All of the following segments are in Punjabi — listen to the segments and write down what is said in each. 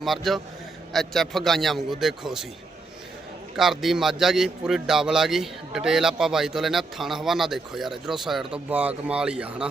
ਮਰਜ ਐਚ ਐਫ ਗਾਈਆਂ ਵਾਂਗੂ ਦੇਖੋ ਸੀ ਘਰ ਦੀ ਮੱਝ ਆ ਗਈ, ਪੂਰੀ ਡਬਲ ਆ ਗਈ। ਡਿਟੇਲ ਆਪਾਂ ਬਾਈ ਤੋਂ ਲੈਣਾ ਥਣ ਹਵਾਨਾ ਦੇਖੋ ਯਾਰ, ਇਧਰੋਂ ਸਾਈਡ ਤੋਂ ਬਾ ਕਮਾਲ ਹੀ ਆ, ਹਨਾ।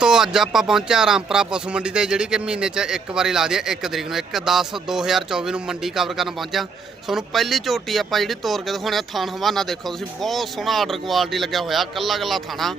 ਤੋ ਅੱਜ ਆਪਾਂ ਪਹੁੰਚਿਆ ਰਾਮਪੁਰਾ ਪਸ਼ੂ ਮੰਡੀ ਤੇ, ਜਿਹੜੀ ਕਿ ਮਹੀਨੇ 'ਚ ਇੱਕ ਵਾਰੀ ਲੱਗਦੀ ਹੈ 1 ਤਰੀਕ ਨੂੰ 1 10 2024 ਨੂੰ ਮੰਡੀ ਕਵਰ ਕਰਨ ਪਹੁੰਚਿਆ ਤੁਹਾਨੂੰ ਪਹਿਲੀ ਝੋਟੀ ਆਪਾਂ ਜਿਹੜੀ ਤੋਰ ਕੇ ਦਿਖਾਉਣੇ ਆ, ਥਾਣ ਹਵਾਨਾ ਦੇਖੋ ਤੁਸੀਂ, ਬਹੁਤ ਸੋਹਣਾ ਆਰਡਰ ਕੁਆਲਿਟੀ ਲੱਗਿਆ ਹੋਇਆ ਕੱਲਾ ਕੱਲਾ ਥਾਣਾ।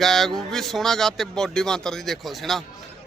ਗੈਗੂ ਵੀ ਸੋਹਣਾ ਗਾ ਤੇ ਬੋਡੀ ਬਾਂਤਰ ਦੀ ਦੇਖੋ ਸੀ ਨਾ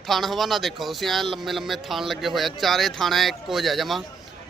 ਥਾਣ ਹਵਾਨਾ ਦੇਖੋ ਤੁਸੀਂ ਐ ਲੰਮੇ ਲੰਮੇ ਥਾਣ ਲੱਗੇ ਹੋਏ ਆ ਚਾਰੇ ਥਾਣਾ ਇੱਕੋ ਜਿਹਾ ਜਮਾ।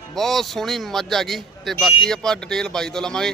ਬਹੁਤ ਸੋਹਣੀ ਮੱਝ ਆ ਗਈ ਤੇ ਬਾਕੀ ਆਪਾਂ ਡਿਟੇਲ ਬਾਈ ਤੋਂ ਲਵਾਂਗੇ।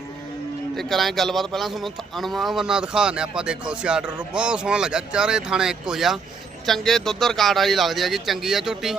ਤੇ ਕਰਾਂਗੇ ਗੱਲਬਾਤ ਪਹਿਲਾਂ ਤੁਹਾਨੂੰ ਅਨੁਮਾਨ ਦਿਖਾਣੇ ਆਪਾਂ ਦੇਖੋ ਸੀ ਆਰਡਰ ਬਹੁਤ ਸੋਹਣਾ ਲੱਗਾ ਚਾਰੇ ਥਾਣੇ ਇੱਕੋ ਜਿਹਾ ਚੰਗੇ ਦੁੱਧ ਰਿਕਾਰਡ ਵਾਲੀ ਲੱਗਦੀ ਹੈਗੀ ਚੰਗੀ ਆ ਝੋਟੀ।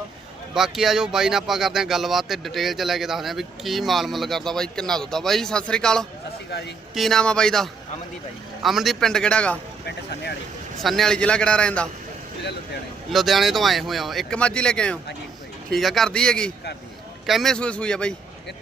ਬਾਕੀ ਆ ਜੋ ਬਾਈ ਨਾਲ ਆਪਾਂ ਕਰਦੇ ਹਾਂ ਗੱਲਬਾਤ ਤੇ ਡਿਟੇਲ ਚ ਲੈ ਕੇ ਦੱਸਦੇ ਆ ਵੀ ਕੀ ਮਾਲ ਮੁੱਲ ਕਰਦਾ ਬਾਈ ਕਿੰਨਾ ਦੁੱਧ ਆ। ਬਾਈ ਸਤਿ ਸ੍ਰੀ ਅਕਾਲ। ਸਤਿ ਸ਼੍ਰੀ ਅਕਾਲ ਜੀ। ਕੀ ਨਾਮ ਆ ਬਾਈ ਦਾ? ਅਮਨਦੀਪ ਭਾਈ ਅਮਨਦੀਪ ਪਿੰਡ ਕਿਹੜਾ ਗਾ ਪਿੰਡ ਸੰਨੇ ਵਾਲੀ। ਸੰਨੇ ਵਾਲੀ ਜ਼ਿਲ੍ਹਾ ਕਿਹੜਾ ਰਹਿੰਦਾ? ਜ਼ਿਲ੍ਹਾ ਲੁਧਿਆਣਾ ਲੁਧਿਆਣੇ ਤੋਂ ਆਏ ਹੋਏ ਆ। ਇੱਕ ਮੱਝ ਹੀ ਲੈ ਕੇ ਆਏ ਹੋ ਹਾਂਜੀ ਭਾਈ ਠੀਕ ਆ ਘਰ ਦੀ ਹੈਗੀ? ਘਰ ਦੀ ਕਿੰਨੇ ਸੂਏ ਸੂਈ ਆ ਬਾਈ? ਇਹ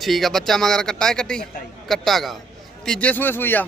ਠੀਕ ਆ ਬੱਚਾ ਮਗਰ ਕੱਟਾ ਹੈ ਕੱਟੀ? ਕੱਟਾ ਜੀ। ਕੱਟਾਗਾ ਤੀਜੇ ਸੂਏ ਸੂਈ ਆ।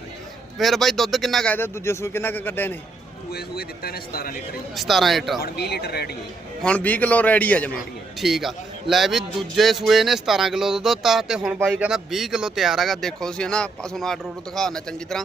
ਫਿਰ ਬਾਈ ਦੁੱਧ ਕਿੰਨਾ ਕਾਇਦਾ ਦੂਜੇ ਸੂਏ ਕਿੰਨਾ ਕੁ ਕੱਢਿਆ ਨੇ ਸੂਏ ਸੂਏ ਦਿੱਤਾ ਨੇ 17 ਲੀਟਰ ਜੀ। 17 ਲੀਟਰ। ਹੁਣ 20 ਲੀਟਰ ਰੈਡੀ ਹੈ ਜੀ। ਹੁਣ 20 ਕਿਲੋ ਰੈਡੀ ਆ ਜਮਾ। ਠੀਕ ਆ। ਲੈ ਵੀ ਦੂਜੇ ਸੂਏ ਨੇ 17 ਕਿਲੋ ਦੁੱਧ ਦਿੱਤਾ ਤੇ ਹੁਣ ਬਾਈ ਕਹਿੰਦਾ 20 ਕਿਲੋ ਤਿਆਰ ਹੈਗਾ। ਦੇਖੋ ਸੀ ਨਾ ਆਪਾਂ ਤੁਹਾਨੂੰ ਆਰਡਰ ਦਿਖਾਣਾ ਚੰਗੀ ਤਰ੍ਹਾਂ।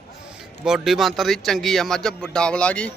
ਬੋਡੀ ਬੰਤਰ ਦੀ ਚੰਗੀ ਆ ਮੱਝ ਡਬਲ ਆ ਗਈ।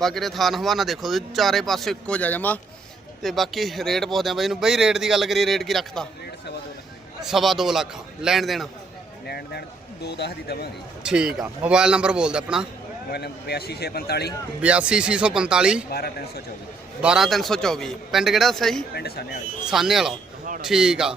ਬਾਕੀ ਦੇ ਥਾਨ ਹਵਾਨਾ ਦੇਖੋ ਤੁਸੀਂ ਚਾਰੇ ਪਾਸੇ ਇੱਕੋ ਜਿਹਾ ਜਮਾ। ਤੇ ਬਾਕੀ ਰੇਟ ਪੁੱਛਦੇ ਆ ਬਾਈ ਨੂੰ। ਬਈ ਰੇਟ ਦੀ ਗੱਲ ਕਰੀ ਰੇਟ ਕੀ ਰੱਖਤਾ? ਰੇਟ ਸਵਾ ਦੋ ਲੱਖ ਸਵਾ ਦੋ ਲੱਖ। ਲੈਣ ਦੇਣਾ? ਲੈਣ ਦੇਣ 2 10 ਦੀ ਦਵਾਂਗੇ ਠੀਕ ਆ। ਮੋਬਾਈਲ ਨੰਬਰ ਬੋਲ ਦੇ ਆਪਣਾ। ਮੋਬਾਈਲ ਨੰਬਰ 82645 82645 12324 12324 ਪਿੰਡ ਕਿਹੜਾ ਸਹੀ? ਪਿੰਡ ਸੰਨੇ ਵਾਲੀ ਸਾਨੇ ਵਾਲਾ। ਠੀਕ ਆ।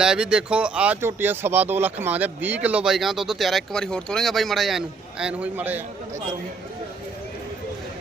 ਲੈ ਵੀ ਦੇਖੋ ਆ ਝੋਟੀ ਆ ਸਵਾ ਦੋ ਲੱਖ ਮੰਗਦੇ ਆ, 20 ਕਿਲੋ ਬਾਈ ਕਹਿੰਦਾ ਦੁੱਧ ਤਿਆਰ। ਇੱਕ ਵਾਰੀ ਹੋਰ ਤੋਰੇਗਾ ਬਾਈ ਮੜਾ ਜਾ ਇਹਨੂੰ ਐਨ ਹੋਈ ਮੜਾ ਜਾ ਇੱਧਰ ਹੋਈ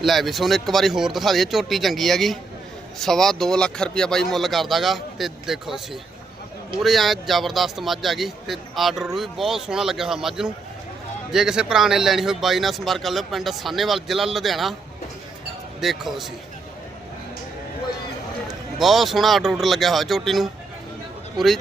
ਲੈ ਵੀ ਸੋਨੂੰ ਇੱਕ ਵਾਰੀ ਹੋਰ ਦਿਖਾ ਦਈਏ, ਝੋਟੀ ਚੰਗੀ ਹੈਗੀ। ਸਵਾ ਦੋ ਲੱਖ ਰੁਪਇਆ ਬਾਈ ਮੁੱਲ ਕਰਦਾਗਾ ਤੇ ਦੇਖੋ ਸੀ ਪੂਰੇ ਐ ਜ਼ਬਰਦਸਤ ਮੱਝ ਆ ਗਈ ਤੇ ਆਰਡਰ ਵੀ ਬਹੁਤ ਸੋਹਣਾ ਲੱਗਿਆ ਹੋਇਆ ਮੱਝ ਨੂੰ। ਜੇ ਕਿਸੇ ਭਰਾ ਨੇ ਲੈਣੀ ਹੋਈ ਬਾਈ ਨਾਲ ਸੰਪਰਕ ਕਰ ਲਓ, ਪਿੰਡ ਸਾਨੇਵਾਲ, ਜ਼ਿਲ੍ਹਾ ਲੁਧਿਆਣਾ। ਦੇਖੋ ਸੀ ਬਹੁਤ ਸੋਹਣਾ ਆਰਡਰ ਆਰਡਰ ਲੱਗਿਆ ਹੋਇਆ ਝੋਟੀ ਨੂੰ। ਪੂਰੀ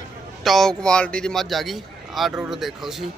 ਟੌਪ ਕੁਆਲਿਟੀ ਦੀ ਮੱਝ ਆ ਗਈ ਆਰਡਰ ਆਰਡਰ ਦੇਖੋ ਸੀ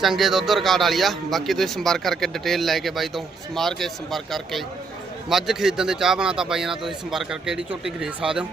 ਚੰਗੇ ਦੁੱਧ ਰਿਕਾਰਡ ਵਾਲੀ ਆ। ਬਾਕੀ ਤੁਸੀਂ ਸੰਪਰਕ ਕਰਕੇ ਡਿਟੇਲ ਲੈ ਕੇ ਬਾਈ ਤੋਂ ਸਮਾਰ ਕੇ ਸੰਪਰਕ ਕਰਕੇ ਮੱਝ ਖਰੀਦਣ ਦੇ ਚਾਹ ਬਣਾ ਤਾਂ ਬਾਈਆਂ ਨਾਲ ਤੁਸੀਂ ਸੰਪਰਕ ਕਰਕੇ ਜਿਹੜੀ ਝੋਟੀ ਖਰੀਦ ਸਕਦੇ ਹੋ।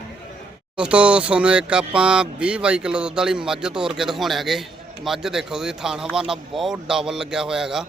ਦੋਸਤੋ, ਤੁਹਾਨੂੰ ਇੱਕ ਆਪਾਂ 20 22 ਕਿਲੋ ਦੁੱਧ ਵਾਲੀ ਮੱਝ ਤੋਰ ਕੇ ਦਿਖਾਉਣੇ ਆਗੇ ਮੱਝ ਦੇਖੋ ਤੁਸੀਂ ਥਾਣ ਹਵਾਨਾ ਬਹੁਤ ਡਬਲ ਲੱਗਿਆ ਹੋਇਆ ਹੈਗਾ।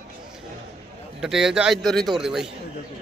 ਡਿਟੇਲ ਜਾਂ ਇੱਧਰ ਨਹੀਂ ਤੋਰਦੇ ਬਾਈ।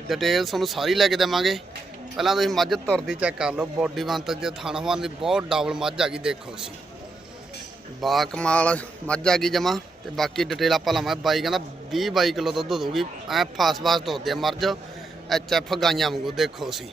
ਡਿਟੇਲ ਤੁਹਾਨੂੰ ਸਾਰੀ ਲੈ ਕੇ ਦੇਵਾਂਗੇ। ਪਹਿਲਾਂ ਤੁਸੀਂ ਮੱਝ ਤੁਰਦੀ ਚੈੱਕ ਕਰ ਲਓ ਬੋਡੀ ਬੰਤ ਤੇ ਥਾਣ ਹਵਾਨਾ ਦੀ ਬਹੁਤ ਡਬਲ ਮੱਝ ਆ ਗਈ, ਦੇਖੋ ਤੁਸੀਂ। ਬਾ ਕਮਾਲ, ਮੱਝ ਆ ਗਈ ਜਮਾ, ਤੇ ਬਾਕੀ ਡਿਟੇਲ ਆਪਾਂ ਲਾਵਾਂ ਬਾਈ ਕਹਿੰਦਾ 20 22 ਕਿਲੋ ਦੁੱਧ ਦਊਗੀ ਐ ਫਾਸ ਫਾਸ ਦੁੱਧ ਆ ਮਰਜ ਐਚ ਐਫ ਗਾਈਆਂ ਵਾਂਗੂ, ਦੇਖੋ ਸੀ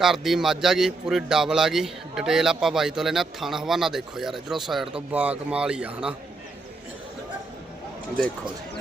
ਘਰ ਦੀ ਮੱਝ ਆ ਗਈ, ਪੂਰੀ ਡਬਲ ਆ ਗਈ। ਡਿਟੇਲ ਆਪਾਂ ਬਾਈ ਤੋਂ ਲੈਣਾ ਥਣ ਹਵਾਨਾ ਦੇਖੋ ਯਾਰ, ਇਧਰੋਂ ਸਾਈਡ ਤੋਂ ਬਾ ਕਮਾਲ ਹੀ ਆ, ਹਨਾ। ਦੇਖੋ ਜੀ।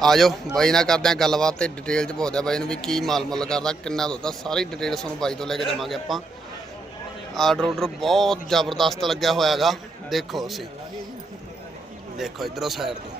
ਆ ਜਾਓ ਬਾਈ ਨਾਲ ਕਰਦੇ ਆ ਗੱਲਬਾਤ ਤੇ ਡਿਟੇਲ ਚ ਪੁੱਛਦੇ ਆ। ਬਾਈ ਨੂੰ ਵੀ ਕੀ ਮਾਲ ਮੁੱਲ ਕਰਦਾ, ਕਿੰਨਾ ਦੁੱਧ ਆ, ਸਾਰੀ ਡਿਟੇਲ ਤੁਹਾਨੂੰ ਬਾਈ ਤੋਂ ਲੈ ਕੇ ਦੇਵਾਂਗੇ ਆਪਾਂ। ਆਰਡਰ ਆਰਡਰ ਬਹੁਤ ਜ਼ਬਰਦਸਤ ਲੱਗਿਆ ਹੋਇਆ ਹੈਗਾ ਦੇਖੋ ਅਸੀਂ। ਦੇਖੋ ਇਧਰੋਂ ਸਾਈਡ ਤੋਂ।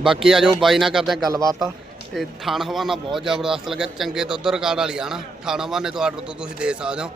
ਬਾਕੀ ਆ ਜੋ ਬਾਈ ਨਾਲ ਕਰਦੇ ਆ ਗੱਲਬਾਤ। ਤੇ ਥਾਣ ਹਵਾਨਾ ਬਹੁਤ ਜ਼ਬਰਦਸਤ ਲੱਗਿਆ। ਚੰਗੇ ਦੁੱਧ ਰਿਕਾਰਡ ਵਾਲੀ ਆ ਨਾ। ਥਾਣ ਹਵਾਨੇ ਤੋਂ ਆਰਡਰ ਤੋਂ ਤੁਸੀਂ ਦੇ ਸਕਦੇ ਹੋ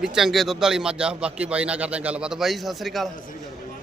ਵੀ ਚੰਗੇ ਦੁੱਧ ਵਾਲੀ ਮੱਝ ਆ। ਬਾਕੀ ਬਾਈ ਨਾਲ ਕਰਦੇ ਆ ਗੱਲਬਾਤ। ਬਾਈ ਸਤਿ ਸ੍ਰੀ ਅਕਾਲ।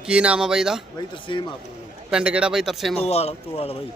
ਕੀ ਨਾਮ ਆ ਬਾਈ ਦਾ? ਬਾਈ ਤਰਸੇਮ ਆਪਣਾ ਪਿੰਡ ਕਿਹੜਾ ਬਾਈ ਤਰਸੇਮ? ਤੋਵਾਲ ਤੋਵਾਲ ਬਾਈ।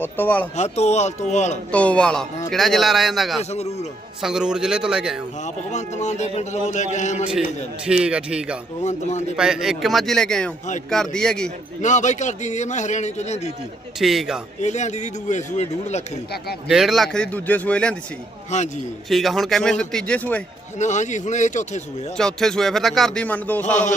ਉਤੋਵਾਲ ਹਾਂ ਤੋਵਾਲ ਤੋਵਾਲ। ਤੋਵਾਲਾ। ਕਿਹੜਾ ਜ਼ਿਲ੍ਹਾ ਰਹਿ ਜਾਂਦਾਗਾ ਤੇ ਸੰਗਰੂਰ। ਸੰਗਰੂਰ ਜ਼ਿਲ੍ਹੇ ਤੋਂ ਲੈ ਕੇ ਆਏ ਹੋ? ਹਾਂ ਭਗਵੰਤ ਮਾਨ ਦੇ ਪਿੰਡ ਤੋਂ ਲੈ ਕੇ ਆਏ ਮਨ ਠੀਕ ਆ ਠੀਕ ਆ। ਭਗਵੰਤ ਮਾਨ ਦੇ ਪੈ- ਇੱਕ ਮੱਝ ਹੀ ਲੈ ਕੇ ਆਏ ਹੋ? ਹਾਂ, ਇੱਕ ਘਰ ਦੀ ਹੈਗੀ? ਨਾ ਬਾਈ ਕਰਦੀ ਨਹੀਂ ਮੈਂ ਹਰਿਆਣੇ ਤੋਂ ਲਿਆਂਦੀ ਸੀ। ਠੀਕ ਆ। ਇਹ ਲਿਆਂਦੀ ਦੀ ਦੂਏ ਸੂਏ 2.5 ਲੱਖ ਦੀ। 1.5 ਲੱਖ ਦੀ ਦੂਜੇ ਸੂਏ ਲਿਆਂਦੀ ਸੀ? ਹਾਂਜੀ। ਠੀਕ ਆ ਹੁਣ ਕਿਵੇਂ ਸੂ- ਤੀਜੇ ਸੂਏ? ਨਾ ਹਾਂਜੀ ਹੁਣ ਇਹ ਚੌਥੇ ਸੂਏ ਆ। ਚੌਥੇ ਸੂਏ ਫਿਰ ਤਾਂ ਘਰ ਦੀ ਮੰਨ 2 ਸਾਲ ਹੋ ਗਏ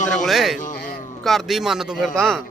ਤੇਰੇ ਕੋਲੇ। ਘਰ ਦੀ ਮੰਨ ਤੂੰ ਫਿਰ ਤਾਂ।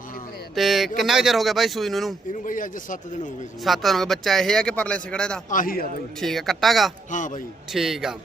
ਤੇ ਕਿੰਨਾ ਕੁ ਚਿਰ ਹੋ ਗਿਆ ਬਾਈ ਸੂਈ ਨੂੰ ਇਹਨੂੰ? ਇਹਨੂੰ ਬਾਈ ਅੱਜ 7 ਦਿਨ ਹੋ ਗਏ ਸੂਏ 7 ਦਿਨ ਹੋ ਗਏ। ਬੱਚਾ ਇਹ ਆ ਕਿ ਪਰਲੇ ਸਿਕੜੇ ਦਾ ਆਹੀ ਆ ਬਾਈ। ਠੀਕ ਆ ਕੱਟਾਗਾ ਹਾਂ ਬਾਈ। ਠੀਕ ਆ।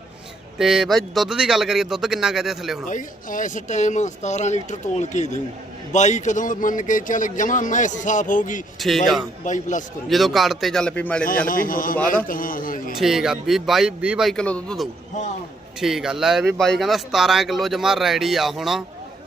ਤੇ ਬਾਈ ਦੁੱਧ ਦੀ ਗੱਲ ਕਰੀਏ ਦੁੱਧ ਕਿੰਨਾ ਕਹਦੇ ਥੱਲੇ ਹੁਣ? ਬਾਈ ਇਸ ਟਾਈਮ 17 ਲੀਟਰ ਤੋਲ ਕੇ ਦੇਉ ਬਾਈ ਕਦੋਂ ਮੰਨ ਕੇ ਚੱਲ ਜਮਾ ਮੈਂ ਸਾਫ਼ ਹੋਗੀ ਠੀਕ ਆ। ਬਾਈ ਪਲੱਸ ਕਰੋ। ਜਦੋਂ ਕਾਰਡ ਤੇ ਚੱਲ ਪਈ ਮੈਲੇ ਤੇ ਚੱਲ ਪਈ ਉਸ ਤੋਂ ਬਾਅਦ। ਹਾਂ ਹਾਂ ਜੀ ਠੀਕ ਆ 20 22 20 22 ਕਿਲੋ ਦੁੱਧ ਦਊ। ਹਾਂ। ਠੀਕ ਆ ਲੈ ਵੀ ਬਾਈ ਕਹਿੰਦਾ 17 ਕਿਲੋ ਜਮਾ ਰੈਡੀ ਆ ਹੁਣ।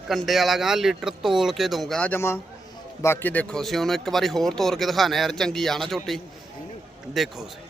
ਕੰਡੇ ਵਾਲਾ ਕਹਿੰਦਾ ਲੀਟਰ ਤੋਲ ਕੇ ਦਊਗਾ ਜਮਾ। ਬਾਕੀ ਦੇਖੋ ਸੀ ਉਹਨੂੰ ਇੱਕ ਵਾਰੀ ਹੋਰ ਤੋੜ ਕੇ ਦਿਖਾਣਾ ਯਾਰ, ਚੰਗੀ ਆ ਨਾ ਝੋਟੀ ਦੇਖੋ ਸੀ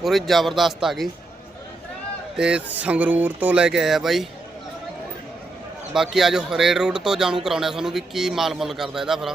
ਪੂਰੀ ਜ਼ਬਰਦਸਤ ਆ ਗਈ। ਤੇ ਸੰਗਰੂਰ ਤੋਂ ਲੈ ਕੇ ਆਇਆ ਬਾਈ। ਬਾਕੀ ਆਜੋ ਰੇਡ ਰੂਟ ਤੋਂ ਜਾਣੂ ਕਰਾਉਣਾ ਤੁਹਾਨੂੰ ਵੀ ਕੀ ਮਾਲ ਮੁੱਲ ਕਰਦਾ ਇਹਦਾ ਫਿਰ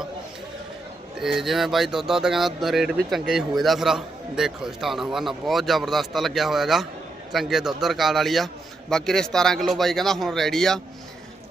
ਤੇ ਜਿਵੇਂ ਬਾਈ ਦੁੱਧ ਦਾ ਕਹਿੰਦਾ ਰੇਟ ਵੀ ਚੰਗੇ ਹੀ ਹੋਏ ਦਾ ਫਿਰ ਦੇਖੋ ਸਥਾਨ ਹਵਾਨਾ ਬਹੁਤ ਜ਼ਬਰਦਸਤ ਲੱਗਿਆ ਹੋਇਆਗਾ। ਚੰਗੇ ਦੁੱਧ ਰਿਕਾਰਡ ਵਾਲੀ ਆ। ਬਾਕੀ ਰੇ 17 ਕਿਲੋ ਬਾਈ ਕਹਿੰਦਾ ਹੁਣ ਰੈਡੀ ਆ।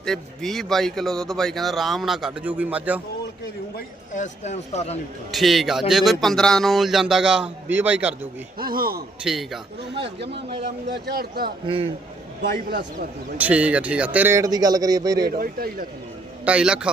ਤੇ 20 22 ਕਿਲੋ ਦੁੱਧ ਬਾਈ ਕਹਿੰਦਾ ਆਰਾਮ ਨਾਲ ਕੱਢ ਜੂਗੀ ਮੱਝ। ਤੋਲ ਕੇ ਦਿਉ ਬਾਈ ਇਸ ਟਾਈਮ 17 ਲੀਟਰ। ਠੀਕ ਆ ਜੇ ਕੋਈ 15 ਨਾਲ ਜਾਂਦਾਗਾ 20 ਬਾਈ ਕਰ ਜੂਗੀ। ਹਾਂ ਹਾਂ। ਠੀਕ ਆ। ਜਦੋਂ ਮੈਂ ਜਮਾ ਮੇਰਾ ਮੁੰਡਾ ਝਾੜਦਾ ਹੂੰ। 22 ਪਲੱਸ ਕਰ ਦੂ ਬਾਈ। ਠੀਕ ਆ ਠੀਕ ਆ। ਤੇ ਰੇਟ ਦੀ ਗੱਲ ਕਰੀਏ ਬਾਈ ਰੇਟ ਬਾਈ 2.5 ਲੱਖ ਮੰਗਦਾ 2.5 ਲੱਖ?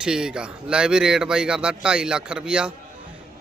ਠੀਕ ਆ। ਲੈ ਵੀ ਰੇਟ ਬਾਈ ਕਰਦਾ 2.5 ਲੱਖ ਰੁਪਿਆ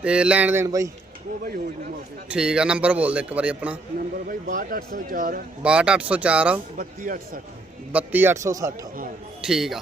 ਤੇ ਲੈਣ ਦੇਣ ਬਾਈ? ਉਹ ਬਾਈ ਹੋ ਜੂ ਮੌਕੇ ਠੀਕ ਆ ਨੰਬਰ ਬੋਲ ਦੇ ਇੱਕ ਵਾਰੀ ਆਪਣਾ। ਨੰਬਰ ਬਾਈ 62804 62804 32860 32860 ਹਾਂ ਠੀਕ ਆ।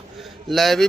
ਲੈ ਵੀ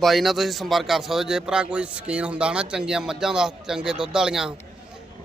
ਬਾਈ ਨਾਲ ਤੁਸੀਂ ਸੰਪਰਕ ਕਰ ਸਕਦੇ ਹੋ। ਜੇ ਭਰਾ ਕੋਈ ਸਕੀਨ ਹੁੰਦਾ ਹਨਾ, ਚੰਗੀਆਂ ਮੱਝਾਂ ਦਾ, ਚੰਗੇ ਦੁੱਧ ਵਾਲੀਆਂ,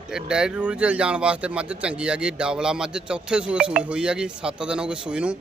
ਤੇ ਡੈਰੀ ਰੂੜੀ ਚ ਜਾਣ ਵਾਸਤੇ ਮੱਝ ਚੰਗੀ ਹੈਗੀ ਡਬਲਾ ਮੱਝ ਚੌਥੇ ਸੂਏ ਸੂਈ ਹੋਈ ਹੈਗੀ 7 ਦਿਨ ਹੋ ਗਏ ਸੂਈ ਨੂੰ।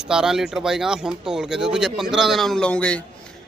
17 ਲੀਟਰ ਬਾਈ ਕਹਿੰਦਾ ਹੁਣ ਤੋਲ ਕੇ ਦਿਓ ਜੇ 15 ਦਿਨਾਂ ਨੂੰ ਲਾਉਂਗੇ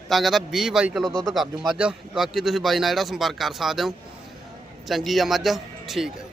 ਤਾਂ ਕਹਿੰਦਾ 20 22 ਕਿਲੋ ਦੁੱਧ ਕਰ ਜੂ ਮੱਝ। ਬਾਕੀ ਤੁਸੀਂ ਬਾਈ ਨਾਲ ਜਿਹੜਾ ਸੰਪਰਕ ਕਰ ਸਕਦੇ ਹੋ। ਚੰਗੀ ਆ ਮੱਝ। ਠੀਕ ਹੈ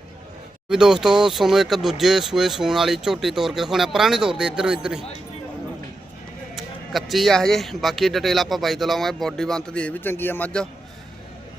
ਵੀ ਦੋਸਤੋ, ਤੁਹਾਨੂੰ ਇੱਕ ਦੂਜੇ ਸੂਏ ਸੂਣ ਵਾਲੀ ਝੋਟੀ ਤੋਰ ਕੇ ਦਿਖਾਉਣਾ ਪੁਰਾਣੀ ਤੋਰ ਦੇ ਇੱਧਰ ਨੂੰ ਇੱਧਰ ਹੀ। ਕੱਚੀ ਆ ਹਜੇ। ਬਾਕੀ ਡਿਟੇਲ ਆਪਾਂ ਬਾਈ ਤੋਂ ਲਾਵਾਂਗੇ। ਬੋਡੀ ਬੰਤ ਦੀ ਇਹ ਵੀ ਚੰਗੀ ਆ ਮੱਝ।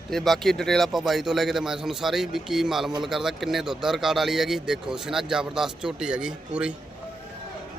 ਤੇ ਬਾਕੀ ਡਿਟੇਲ ਆਪਾਂ ਬਾਈ ਤੋਂ ਲੈ ਕੇ ਤੇ ਮੈਂ ਤੁਹਾਨੂੰ ਸਾਰੀ ਵੀ ਕੀ ਮਾਲ ਮੁੱਲ ਕਰਦਾ, ਕਿੰਨੇ ਦੁੱਧ ਦਾ ਰਿਕਾਰਡ ਵਾਲੀ ਹੈਗੀ, ਦੇਖੋ ਸੀ ਨਾ, ਜ਼ਬਰਦਸਤ ਝੋਟੀ ਹੈਗੀ ਪੂਰੀ।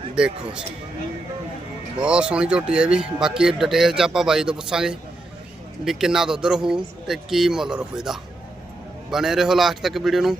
ਦੇਖੋ ਸੀ। ਬਹੁਤ ਸੋਹਣੀ ਝੋਟੀ ਹੈ ਵੀ। ਬਾਕੀ ਡਿਟੇਲ ਚ ਆਪਾਂ ਬਾਈ ਤੋਂ ਪੁੱਛਾਂਗੇ ਵੀ ਕਿੰਨਾ ਦੁੱਧ ਰਹੂ ਤੇ ਕੀ ਮੁੱਲ ਰਹੂ ਇਹਦਾ। ਬਣੇ ਰਹੋ ਲਾਸਟ ਤੱਕ ਵੀਡੀਓ ਨੂੰ।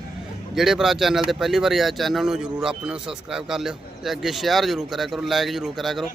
ਜਿਹੜੇ ਭਰਾ ਚੈਨਲ ਤੇ ਪਹਿਲੀ ਵਾਰੀ ਆਏ ਚੈਨਲ ਨੂੰ ਜਰੂਰ ਆਪਣੇ ਨੂੰ ਸਬਸਕ੍ਰਾਈਬ ਕਰ ਲਿਓ ਤੇ ਅੱਗੇ ਸ਼ੇਅਰ ਜਰੂਰ ਕਰਿਆ ਕਰੋ ਲਾਈਕ ਜਰੂਰ ਕਰਿਆ ਕਰੋ।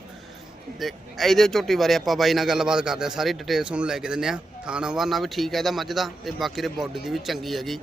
ਤੇ ਇਹਦੇ ਝੋਟੀ ਬਾਰੇ ਆਪਾਂ ਬਾਈ ਨਾਲ ਗੱਲਬਾਤ ਕਰਦੇ ਆ ਸਾਰੀ ਡਿਟੇਲ ਤੁਹਾਨੂੰ ਲੈ ਕੇ ਦਿੰਨੇ ਆ ਖਾਣਾ ਵਾਨਾ ਵੀ ਠੀਕ ਹੈ ਇਹਦਾ ਮੱਝ ਦਾ ਤੇ ਬਾਕੀ ਦੇ ਬੋਡੀ ਦੀ ਵੀ ਚੰਗੀ ਹੈਗੀ।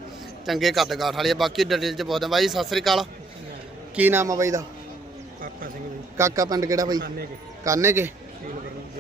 ਚੰਗੇ ਕੱਦ ਕਾਠ ਵਾਲੀ ਆ ਬਾਕੀ ਡਿਟੇਲ ਚ ਬਹੁਤ ਆ ਬਾਈ ਸਤਿ ਸ੍ਰੀ ਅਕਾਲ। ਕੀ ਨਾਮ ਆ ਬਾਈ ਦਾ? ਕਾਕਾ ਸਿੰਘ ਜੀ। ਕਾਕਾ ਪਿੰਡ ਕਿਹੜਾ ਬਾਈ? ਕਾਨੇ ਕੇ।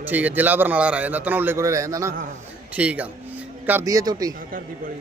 ਠੀਕ ਹੈ ਜ਼ਿਲ੍ਹਾ ਬਰਨਾਲਾ ਰਹਿ ਜਾਂਦਾ ਧਨੌਲੇ ਕੋਲੇ ਰਹਿ ਜਾਂਦਾ ਨਾ? ਠੀਕ ਆ। ਕਰਦੀ ਹੈ ਝੋਟੀ? ਹਾਂ ਘਰ ਦੀ ਬੜੀ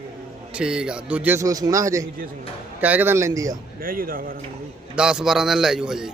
ਠੀਕ ਆ। ਦੂਜੇ ਸੂਏ ਸੂਣਾ ਹਜੇ? ਦੂਜੇ ਸਿੰਘ ਕਹਿ ਕੇ ਦਿਨ ਲੈਂਦੀ ਆ? ਲੈ ਜੀ 10 12 ਦਿਨ ਜੀ 10 12 ਦਿਨ ਲੈ ਜੂ ਹਜੇ।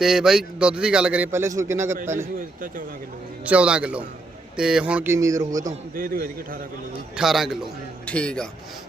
ਤੇ ਬਾਈ ਦੁੱਧ ਦੀ ਗੱਲ ਕਰੀਏ ਪਹਿਲੇ ਸੂਏ ਕਿੰਨਾ ਕਰਤਾ ਨੇ ਸੂਏ ਦਿੱਤਾ 14 ਕਿਲੋ ਜੀ। 14 ਕਿਲੋ। ਤੇ ਹੁਣ ਕੀ ਉਮੀਦ ਰਹੂਗੇ ਤੋਂ ਦੇ ਦਿਓ ਇਹਦੀ 18 ਕਿਲੋ ਜੀ। 18 ਕਿਲੋ। ਠੀਕ ਆ।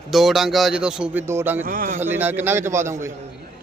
ਦੋ ਡੰਗ ਜਦੋਂ ਸੂਪੀ ਦੋ ਡੰਗ ਹਾਂ, ਹਾਂ, ਤਸੱਲੀ ਨਾਲ ਕਿੰਨਾ ਕੁ ਚਵਾ ਦੋਗੇ?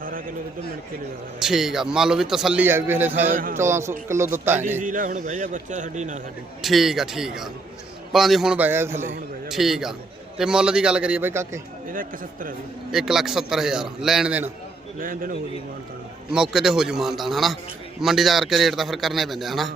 18 ਕਿਲੋ ਦੁੱਧ ਮਿਲ ਕੇ ਲੈ ਜਾਣਾ ਠੀਕ ਆ। ਮੰਨ ਲਓ ਵੀ ਤਸੱਲੀ ਆ ਵੀ ਪਿਛਲੇ ਸਾਲ 1400 ਕਿਲੋ ਦਿੱਤਾ ਜੀ ਇਹਨੇ। ਜੀ ਲੈ ਹੁਣ ਬਹਿ ਜਾ ਬੱਚਾ ਸਾਡੀ ਨਾ ਸਾਡੀ। ਠੀਕ ਆ ਠੀਕ ਆ। ਦੀ ਹੁਣ ਬਹਿਆ ਥੱਲੇ। ਠੀਕ ਆ। ਤੇ ਮੁੱਲ ਦੀ ਗੱਲ ਕਰੀਏ ਬਾਈ ਕਾਕੇ? ਇਹਦਾ 170 ਹੈ ਜੀ। 1 ਲੱਖ 70 ਹਜ਼ਾਰ। ਲੈਣ ਦੇਣ। ਲੈਣ ਦੇਣ ਹੋ ਜੀ ਮਾਨ ਤਾਂ ਮੌਕੇ ਤੇ ਹੋ ਜੂ ਮਾਨਦਾਨ ਹਨਾ? ਮੰਡੀ ਦਾ ਕਰਕੇ ਰੇਟ ਤਾਂ ਫਿਰ ਕਰਨੇ ਪੈਂਦੇ ਆ ਹਨਾ?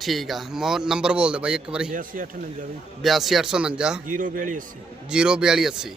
ਠੀਕ ਆ ਮੋ ਨੰਬਰ ਬੋਲ ਦੇ ਬਾਈ ਇੱਕ ਵਾਰੀ। 8849 ਜੀ 82849 04280 04280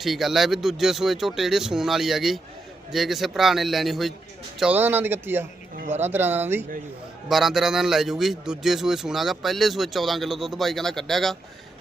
ਠੀਕ ਆ ਲੈ ਵੀ ਦੂਜੇ ਸੂਏ ਝੋਟੇ ਜਿਹੜੀ ਸੂਣ ਵਾਲੀ ਹੈਗੀ ਜੇ ਕਿਸੇ ਭਰਾ ਨੇ ਲੈਣੀ ਹੋਈ 14 ਦਿਨਾਂ ਦੀ ਕੱਤੀ ਆ 12 13 ਦਿਨਾਂ ਦੀ ਲੈ ਜੀ 12 13 ਦਿਨ ਲੈ ਜੂਗੀ ਦੂਜੇ ਸੂਏ ਸੂਣਾਗਾ ਪਹਿਲੇ ਸੂਏ 14 ਕਿਲੋ ਦੁੱਧ ਬਾਈ ਕਹਿੰਦਾ ਕੱਢਿਆਗਾ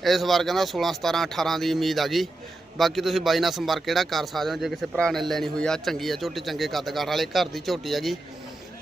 ਇਸ ਵਾਰ ਕਹਿੰਦਾ 16 17 18 ਦੀ ਉਮੀਦ ਆ ਗਈ ਬਾਕੀ ਤੁਸੀਂ ਬਾਈ ਨਾਲ ਸੰਪਰਕ ਕਿਹੜਾ ਕਰ ਸਕਦੇ ਹੋ? ਜੇ ਕਿਸੇ ਭਰਾ ਨੇ ਲੈਣੀ ਹੋਈ ਆ, ਚੰਗੀ ਆ, ਝੋਟੀ, ਚੰਗੇ ਕੱਦ ਕਾਠ ਵਾਲੇ, ਘਰ ਦੀ ਝੋਟੀ ਹੈਗੀ।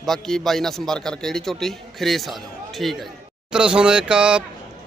ਬਾਕੀ ਬਾਈ ਨਾਲ ਸੰਪਰਕ ਕਰਕੇ ਜਿਹੜੀ ਝੋਟੀ ਖਰੀਦ ਸਕਦੇ ਹੋ। ਠੀਕ ਹੈ ਜੀ। ਮਿੱਤਰੋ, ਤੁਹਾਨੂੰ ਇੱਕ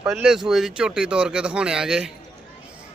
ਪਹਿਲੇ ਸੂਏ ਦੀ ਝੋਟੀ ਤੋਰ ਕੇ ਦਿਖਾਉਣੇ ਆਗੇ।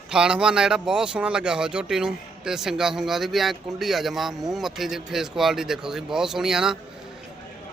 ਥਾਣ ਹਵਾਨਾ ਜਿਹੜਾ ਬਹੁਤ ਸੋਹਣਾ ਲੱਗਾ ਹੋਇਆ ਝੋਟੀ ਨੂੰ ਤੇ ਸਿੰਗਾ ਸੁੰਗਾ ਦੀ ਵੀ ਐ ਕੁੰਡੀ ਆ ਜਮਾ, ਮੂੰਹ ਮੱਥੇ ਦੀ ਫੇਸ ਕੁਆਲਿਟੀ ਦੇਖੋ ਤੁਸੀਂ, ਬਹੁਤ ਸੋਹਣੀ ਆ ਨਾ।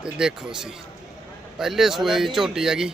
ਤੇ ਦੇਖੋ ਸੀ ਪਹਿਲੇ ਸੂਏ ਦੀ ਝੋਟੀ ਹੈਗੀ।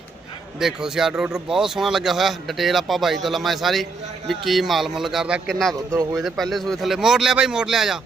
ਦੇਖੋ ਸੀ ਆਰਡਰ ਆਰਡਰ ਬਹੁਤ ਸੋਹਣਾ ਲੱਗਾ ਹੋਇਆ। ਡਿਟੇਲ ਆਪਾਂ ਬਾਈ ਤੋਂ ਲਵਾਂ ਸਾਰੀ, ਵੀ ਕੀ ਮਾਲ ਮੁੱਲ ਕਰਦਾ, ਕਿੰਨਾ ਦੁੱਧ ਹੋਏ ਤੇ ਪਹਿਲੇ ਸੂਏ ਥੱਲੇ। ਮੋੜ ਲਿਆ ਬਾਈ, ਮੋੜ ਲਿਆ ਜਾ।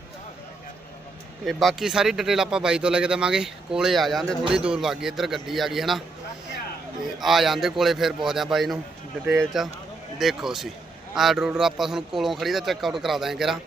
ਤੇ ਬਾਕੀ ਸਾਰੀ ਡਿਟੇਲ ਆਪਾਂ ਬਾਈ ਤੋਂ ਲੈ ਕੇ ਦੇਵਾਂਗੇ। ਕੋਲੇ ਆ ਜਾਂਦੇ ਥੋੜੀ ਦੂਰ ਵਗ ਗਈ, ਇੱਧਰ ਗੱਡੀ ਆ ਗਈ ਹੈ ਨਾ ਤੇ ਆ ਜਾਂਦੇ ਕੋਲੇ ਫਿਰ ਪੁੱਛਦੇ ਬਾਈ ਨੂੰ ਡਿਟੇਲ ਚ। ਦੇਖੋ ਸੀ ਆਰਡਰ ਆਰਡਰ ਆਪਾਂ ਤੁਹਾਨੂੰ ਕੋਲੋਂ ਖੜੀ ਦਾ ਚੈੱਕ ਆਊਟ ਕਰਾ ਦਾਂਗੇ ਕਿਰਾ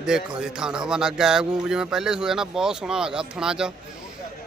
ਦੇਖੋ ਜੀ, ਥਾਣਾ ਹਵਾਨਾ ਗਾਇ ਗੂਬ ਜਿਵੇਂ ਪਹਿਲੇ ਸੂਏ ਨਾ, ਬਹੁਤ ਸੋਹਣਾ ਲੱਗਾ ਥਣਾ ਚ।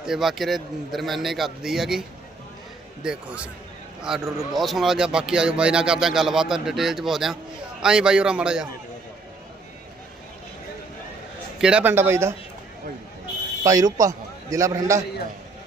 ਤੇ ਬਾਕੀ ਦੇ ਦਰਮਿਆਨੇ ਕੱਦਦੀ ਹੈਗੀ। ਦੇਖੋ ਸੀ ਆਰਡਰ ਬਹੁਤ ਸੋਹਣਾ ਲੱਗਿਆ। ਬਾਕੀ ਆਜੋ ਬਾਈ ਨਾਲ ਕਰਦੇ ਆ ਗੱਲਬਾਤ ਡਿਟੇਲ ਚ ਪੁੱਛਦੇ ਆ ਆਈ ਬਾਈ ਹੋਰਾਂ ਮੜਾ ਜਾ ਕਿਹੜਾ ਪਿੰਡ ਆ ਬਾਈ ਦਾ? ਭਾਈ ਰੂਪਾ, ਜ਼ਿਲ੍ਹਾ ਬਠਿੰਡਾ?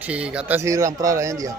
ਠੀਕ ਆ ਤਹਿਸੀਲ ਰਾਮਪੁਰਾ ਰਹਿ ਜਾਂਦੀ ਆ।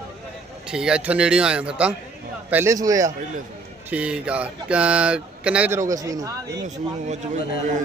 ਠੀਕ ਆ, ਇੱਥੋਂ ਨੇੜਿਓਂ ਆਏ ਆ ਫਿਰ ਤਾਂ। ਪਹਿਲੇ ਸੂਏ ਆ? ਪਹਿਲੇ ਠੀਕ ਆ। ਕ- ਕਿੰਨਾ ਕੁ ਚਿਰ ਹੋ ਗਿਆ ਸੂਈ ਨੂੰ? ਇਹਨੂੰ ਸੂਈ ਨੂੰ ਅੱਜ ਬਈ ਹੋ ਗਏ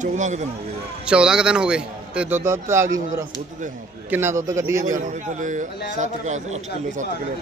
14 ਕੁ ਦਿਨ ਹੋ ਗਏ ਯਾਰ। 14 ਕੁ ਦਿਨ ਹੋ ਗਏ ਤੇ ਦੁੱਧ ਤਾਂ ਆ ਗਈ ਉਮਰ? ਦੁੱਧ ਦੇ ਹਾਂ ਪੂਰਾ। ਕਿੰਨਾ ਦੁੱਧ ਕੱਢੀ ਜਾਂਦੀ ਉਹਦੇ ਥੱਲੇ 7 ਕਾ 8 ਕਿਲੋ 7 ਕਿਲੋ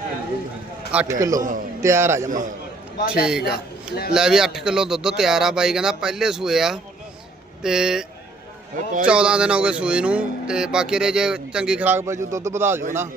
8 ਕਿਲੋ 8 ਕਿਲੋ। ਤਿਆਰ ਆ ਜਮਾ। ਠੀਕ ਆ। ਲੈ ਵੀ 8 ਕਿਲੋ ਦੁੱਧ ਤਿਆਰ ਆ ਬਾਈ ਕਹਿੰਦਾ ਪਹਿਲੇ ਸੂਏ ਆ। ਤੇ 14 ਦਿਨ ਹੋ ਗਏ ਸੂਈ ਨੂੰ ਤੇ ਬਾਕੀ ਰੇ ਜੇ ਚੰਗੀ ਖਰਾਕ ਪੈ ਜੂ ਦੁੱਧ ਵਧਾ ਜੂ ਨਾ।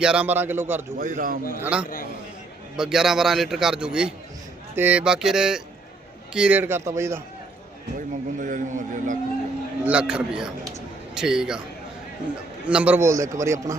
11 12 ਕਿਲੋ ਕਰ ਜੂ। ਬਾਈ ਆਰਾਮ ਨਾਲ। ਹਨਾ? 11 12 ਲੀਟਰ ਕਰ ਜੂਗੀ। ਤੇ ਬਾਕੀ ਰੇ ਕੀ ਰੇਟ ਕਰਤਾ ਬਾਈ ਦਾ ਬਾਈ ਮੰਗਣ ਦਾ ਯਾਰੀ ਮਰਜ਼ੀ ਲੱਖ ਰੁਪਏ ਲੱਖ ਰੁਪਿਆ ਠੀਕ ਆ। ਨੰਬਰ ਬੋਲ ਦੇ ਇੱਕ ਵਾਰੀ ਆਪਣਾ।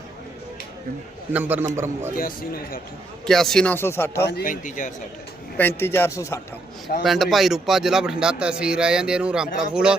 ਨੰਬਰ ਨੰਬਰ ਮੋਬਾਈਲ 8960 81960 35460 35460 ਪਿੰਡ ਭਾਈ ਰੂਪਾ ਜ਼ਿਲ੍ਹਾ ਬਠਿੰਡਾ ਤਹਿਸੀਲ ਰਹਿ ਜਾਂਦੀ ਇਹਨੂੰ ਰਾਮਪੁਰਾ ਫੂਲ।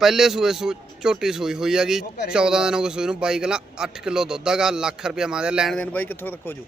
ਪਹਿਲੇ ਸੂਏ ਸੂ ਝੋਟੀ ਸੂਈ ਹੋਈ ਹੈਗੀ 14 ਦਿਨ ਹੋ ਗਏ ਸੂਈ ਨੂੰ ਬਾਈ ਗਲਾ 8 ਕਿਲੋ ਦੁੱਧ ਹੈਗਾ ਲੱਖ ਰੁਪਇਆ ਮੰਗਦੇ। ਲੈਣ ਦੇਣ ਬਾਈ ਕਿੱਥੋਂ ਤੱਕ ਹੋ ਜੂ?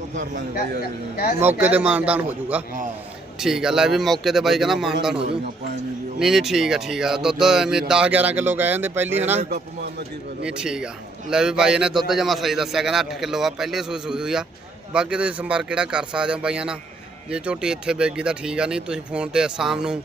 ਉਹ ਕਰ ਲਾਂਗੇ ਬਾਈ ਮੌਕੇ ਤੇ ਮਾਨਦਾਨ ਹੋ ਜਾਊਗਾ। ਹਾਂ ਠੀਕ ਆ ਲੈ ਵੀ ਮੌਕੇ ਤੇ ਬਾਈ ਕਹਿੰਦਾ ਮਾਨਦਾਨ ਹੋ ਜੂ ਆਪਾਂ ਐਵੇਂ ਵੀ ਨਹੀਂ ਨਹੀਂ ਠੀਕ ਆ ਠੀਕ ਆ। ਦੁੱਧ ਐਵੇਂ 10 11 ਕਿਲੋ ਕਹਿ ਜਾਂਦੇ ਪਹਿਲੀ ਹਨਾ? ਗੱਪ ਮਾਰਨਾ ਕੀ ਫਾਇਦਾ ਨਹੀਂ ਠੀਕ ਆ। ਲੈ ਵੀ ਬਾਈ ਨੇ ਦੁੱਧ ਜਮਾ ਸਹੀ ਦੱਸਿਆ ਕਹਿੰਦਾ 8 ਕਿਲੋ ਆ ਪਹਿਲੇ ਸੂਈ ਸੂਈ ਹੋਈ ਆ। ਬਾਕੀ ਤੁਸੀਂ ਸੰਪਰਕ ਕਿਹੜਾ ਕਰ ਸਕਦੇ ਹੋ ਬਾਈਆਂ ਨਾਲ? ਜੇ ਝੋਟੀ ਇੱਥੇ ਵੇਗੀ ਤਾਂ ਠੀਕ ਆ ਨਹੀਂ ਤੁਸੀਂ ਫੋਨ ਤੇ ਸ਼ਾਮ ਨੂੰ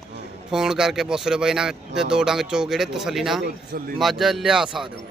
ਫੋਨ ਕਰਕੇ ਪੁੱਛ ਲਿਓ ਬਾਈ ਨਾਲ ਤੇ ਦੋ ਡੰਗ ਚੋ ਕਿਹੜੇ ਤਸੱਲੀ ਨਾਲ ਮੱਝ ਲਿਆ ਸਕਦੇ ਹੋ।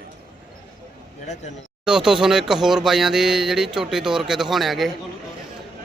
ਦੋਸਤੋ, ਤੁਹਾਨੂੰ ਇੱਕ ਹੋਰ ਬਾਈਆਂ ਦੀ ਜਿਹੜੀ ਝੋਟੀ ਤੋੜ ਕੇ ਦਿਖਾਉਣੇ ਆਗੇ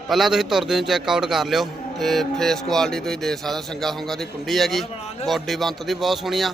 ਪਹਿਲਾਂ ਤੁਸੀਂ ਤੁਰਦੇ ਨੂੰ ਚੈੱਕ ਆਊਟ ਕਰ ਲਿਓ ਤੇ ਫੇਸ ਕੁਆਲਿਟੀ ਤੁਸੀਂ ਦੇਖ ਸਕਦੇ ਹੋ, ਸਿੰਗਾ ਸੰਗਾ ਦੀ ਕੁੰਡੀ ਹੈਗੀ ਬਾਡੀ ਬੰਤ ਦੀ ਬਹੁਤ ਸੋਹਣੀ ਆ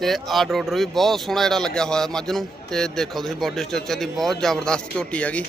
ਤੇ ਆਰਡਰ ਆਰਡਰ ਵੀ ਬਹੁਤ ਸੋਹਣਾ ਜਿਹੜਾ ਲੱਗਿਆ ਹੋਇਆ ਮੱਝ ਨੂੰ ਤੇ ਦੇਖੋ ਤੁਸੀਂ ਬਾਡੀ ਸਟਰਕਚਰ ਦੀ ਬਹੁਤ ਜ਼ਬਰਦਸਤ ਝੋਟੀ ਹੈਗੀ।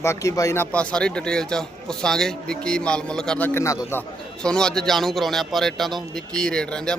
ਬਾਕੀ ਬਾਈ ਨਾਲ ਆਪਾਂ ਸਾਰੀ ਡਿਟੇਲ ਚ ਪੁੱਛਾਂਗੇ ਵੀ ਕੀ ਮਾਲ ਮੁੱਲ ਕਰਦਾ, ਕਿੰਨਾ ਦੁੱਧ ਆ। ਤੁਹਾਨੂੰ ਅੱਜ ਜਾਣੂ ਕਰਾਉਣੇ ਆਪਾਂ ਰੇਟਾਂ ਤੋਂ ਵੀ ਕੀ ਰੇਟ ਰਹਿੰਦੇ ਆ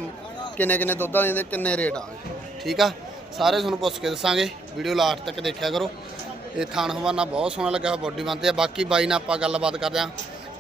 ਕਿੰਨੇ ਕਿੰਨੇ ਦੁੱਧ ਵਾਲੇ ਦੇ, ਕਿੰਨੇ ਰੇਟ ਆ। ਠੀਕ ਆ? ਸਾਰੇ ਤੁਹਾਨੂੰ ਪੁੱਛ ਕੇ ਦੱਸਾਂਗੇ। ਵੀਡੀਓ ਲਾਸਟ ਤੱਕ ਦੇਖਿਆ ਕਰੋ। ਇਹ ਥਾਣ ਹਵਾਨਾ ਬਹੁਤ ਸੋਹਣਾ ਲੱਗਾ ਬਾਡੀ ਬੰਦੇ ਆ। ਬਾਕੀ ਬਾਈ ਨਾਲ ਆਪਾਂ ਗੱਲਬਾਤ ਕਰਦੇ ਆ।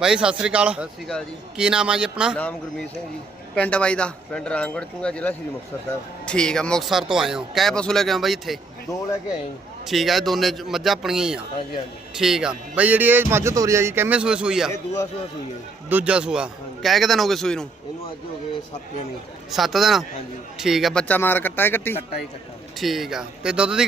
ਬਾਈ ਸਤਿ ਸ੍ਰੀ ਅਕਾਲ। ਸਤਿ ਸ਼੍ਰੀ ਅਕਾਲ ਜੀ। ਕੀ ਨਾਮ ਆ ਜੀ ਆਪਣਾ? ਨਾਮ ਗੁਰਮੀਤ ਸਿੰਘ ਜੀ। ਪਿੰਡ ਬਾਈ ਦਾ? ਪਿੰਡ ਰਾਮਗੜ੍ਹ ਚੁੰਗਾ ਜ਼ਿਲ੍ਹਾ ਸ਼੍ਰੀ ਮੁਕਤਸਰ ਸਾਹਿਬ। ਠੀਕ ਆ ਮੁਕਤਸਰ ਤੋਂ ਆਏ ਹੋ। ਕੈ ਪਸ਼ੂ ਲੈ ਕੇ ਆਏ ਬਾਈ ਇੱਥੇ? ਦੋ ਲੈ ਕੇ ਆਏ ਜੀ। ਠੀਕ ਆ ਇਹ ਦੋਨੇ ਚ ਮੱਝਾਂ ਆਪਣੀਆਂ ਹੀ ਆ। ਹਾਂਜੀ ਹਾਂਜੀ। ਠੀਕ ਆ। ਬਾਈ ਜਿਹੜੀ ਇਹ ਮੱਝ ਤੋਰੀ ਆ ਜੀ ਕਿੰਨੇ ਸੂਏ ਸੂਈ ਆ? ਇਹ ਦੂਆ ਸੂਆ ਸੂਈ ਹੈ। ਦੂਜਾ ਸੂਆ। ਕਹਿ ਕੇ ਦਿਨ ਹੋ ਗਏ ਸੂਈ ਨੂੰ? ਇਹਨੂੰ ਅੱਜ ਹੋ ਗਏ 7 ਦਿਨ 7 ਦਿਨ? ਹਾਂਜੀ। ਠੀਕ ਆ ਬੱਚਾ ਮਾਰ ਕੱਟਾ ਹੈ ਕੱਟੀ? ਕੱਟਾ ਹੀ ਕੱਟਾ। ਠੀਕ ਆ। ਤੇ ਦੁੱਧ ਦੀ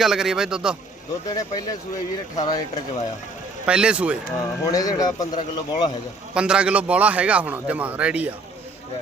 ਗੱਲ ਕਰੀਏ ਬਾਈ ਦੁੱਧ? ਦੁੱਧ ਇਹਨੇ ਪਹਿਲੇ ਸੂਏ ਵੀਰ 18 ਲੀਟਰ ਚਵਾਇਆ। ਪਹਿਲੇ ਸੂਏ? ਹਾਂ ਹੁਣ ਇਹਦੇ ਜਿਹੜਾ 15 ਕਿਲੋ ਬੋਲਾ ਹੈਗਾ। 15 ਕਿਲੋ ਬੋਲਾ ਹੈਗਾ ਹੁਣ ਜਮਾ ਰੈਡੀ ਆ।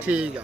ਠੀਕ ਆ।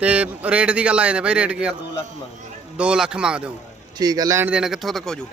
ਤੇ ਰੇਟ ਦੀ ਗੱਲ ਆਏ ਨੇ ਬਾਈ ਰੇਟ ਕੀ 2 ਲੱਖ ਮੰਗਦੇ ਆ। 2 ਲੱਖ ਮੰਗਦੇ ਹੋ। ਠੀਕ ਆ ਲੈਣ ਦੇਣ ਕਿੱਥੋਂ ਤੱਕ ਹੋ ਜੂ?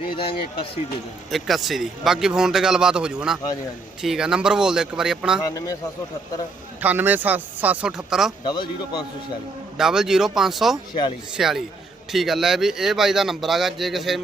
ਦੇ ਦਾਂਗੇ 81 ਦੇ ਦਾਂਗੇ। 81 ਦੀ। ਬਾਕੀ ਫੋਨ ਤੇ ਗੱਲਬਾਤ ਹੋ ਜੂ ਹਨਾ ਹਾਂਜੀ ਹਾਂਜੀ। ਠੀਕ ਆ ਨੰਬਰ ਬੋਲ ਦਿਓ ਇੱਕ ਵਾਰੀ ਆਪਣਾ। 98778 98778 00546 00500 46 46 ਠੀਕ ਆ ਲੈ ਵੀ ਇਹ ਬਾਈ ਦਾ ਨੰਬਰ ਹੈਗਾ। ਜੇ ਕਿਸੇ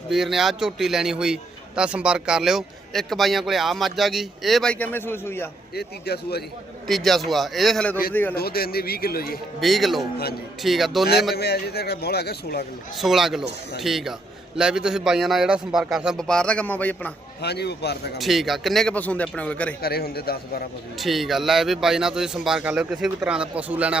ਵੀਰ ਨੇ ਆ ਝੋਟੀ ਲੈਣੀ ਹੋਈ ਤਾਂ ਸੰਪਰਕ ਕਰ ਲਿਓ। ਇੱਕ ਬਾਈਆਂ ਕੋਲੇ ਆ ਮੱਝ ਆ ਗਈ। ਇਹ ਬਾਈ ਕਿਵੇਂ ਸੂਈ ਸੂਈ ਆ? ਇਹ ਤੀਜਾ ਸੂਆ ਜੀ। ਤੀਜਾ ਸੂਆ। ਇਹਦੇ ਥੱਲੇ ਦੁੱਧ ਦੀ ਗੱਲ ਦੋ ਦਿਨ ਦੀ 20 ਕਿਲੋ ਜੀ। 20 ਕਿਲੋ। ਹਾਂਜੀ। ਠੀਕ ਆ ਦੋਨੇ ਮ- ਅਜੇ ਤੱਕ ਬੋਲਾ ਹੈਗਾ 16 ਕਿਲੋ। 16 ਕਿਲੋ। ਠੀਕ ਆ। ਲੈ ਵੀ ਤੁਸੀਂ ਬਾਈਆਂ ਨਾਲ ਜਿਹੜਾ ਸੰਪਰਕ ਕਰ ਸਕਦੇ ਵਪਾਰ ਦਾ ਕੰਮ ਆ ਬਾਈ ਆਪਣਾ? ਹਾਂਜੀ ਵਪਾਰ ਦਾ ਕੰਮ। ਠੀਕ ਆ ਕਿੰਨੇ ਕ ਪਸ਼ੂ ਹੁੰਦੇ ਆਪਣੇ ਕੋਲ ਘਰੇ? ਘਰੇ ਹੁੰਦੇ 10 12 ਪਸ਼ੂ। ਠੀਕ ਆ ਲੈ ਵੀ ਬਾਈ ਨਾਲ ਤੁਸੀਂ ਸੰਪਰਕ ਕਰ ਲਿਓ ਕਿਸੇ ਵੀ ਤਰ੍ਹਾਂ ਦਾ ਪਸ਼ੂ ਲੈਣਾ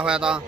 ਹੋਇਆ ਤਾਂ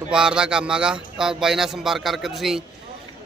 ਵਪਾਰ ਦਾ ਕੰਮ ਹੈਗਾ ਤਾਂ ਬਾਈ ਨਾਲ ਸੰਪਰਕ ਕਰਕੇ ਤੁਸੀਂ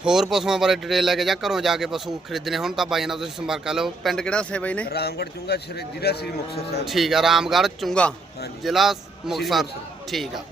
ਹੋਰ ਪਸ਼ੂਆਂ ਬਾਰੇ ਡਿਟੇਲ ਲੈ ਕੇ ਜਾਂ ਘਰੋਂ ਜਾ ਕੇ ਪਸ਼ੂ ਖਰੀਦਣੇ ਹੋਣ ਤਾਂ ਬਾਈ ਨਾਲ ਤੁਸੀਂ ਸੰਪਰਕ ਕਰ ਲਿਓ। ਪਿੰਡ ਕਿਹੜਾ ਸੇ ਬਾਈ ਨੇ? ਰਾਮਗੜ੍ਹ ਚੁੰਗਾ ਜ਼ਿਲ੍ਹਾ ਸ੍ਰੀ ਮੁਕਤਸਰ ਸਾਹਿਬ। ਠੀਕ ਆ ਰਾਮਗੜ੍ਹ ਚੁੰਗਾ ਹਾਂਜੀ। ਜ਼ਿਲ੍ਹਾ ਮੁਕਤਸਰ। ਠੀਕ ਆ।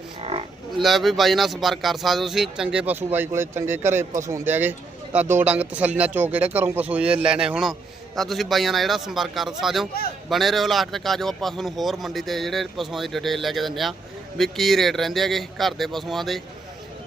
ਲੈ ਵੀ ਬਾਈ ਨਾਲ ਸੰਪਰਕ ਕਰ ਸਕਦੇ ਹੋ ਤੁਸੀਂ ਚੰਗੇ ਪਸ਼ੂ ਬਾਈ ਕੋਲੇ ਚੰਗੇ ਘਰੇ ਪਸ਼ੂ ਹੁੰਦੇ ਹੈਗੇ। ਤਾਂ ਦੋ ਡੰਗ ਤਸੱਲੀ ਨਾਲ ਚੋ ਜਿਹੜੇ ਘਰੋਂ ਪਸ਼ੂ ਜੇ ਲੈਣੇ ਹੋਣ, ਤਾਂ ਤੁਸੀਂ ਬਾਈਆਂ ਨਾਲ ਜਿਹੜਾ ਸੰਪਰਕ ਕਰ ਸਕਦੇ ਹੋ। ਬਣੇ ਰਹੋ ਲਾਸਟ ਤੱਕ ਆਜੋ ਆਪਾਂ ਤੁਹਾਨੂੰ ਹੋਰ ਮੰਡੀ ਤੇ ਜਿਹੜੇ ਪਸ਼ੂਆਂ ਦੀ ਡਿਟੇਲ ਲੈ ਕੇ ਦਿੰਦੇ ਆ ਵੀ ਕੀ ਰੇਟ ਰਹਿੰਦੇ ਹੈਗੇ ਘਰ ਦੇ ਪਸ਼ੂਆਂ ਦੇ।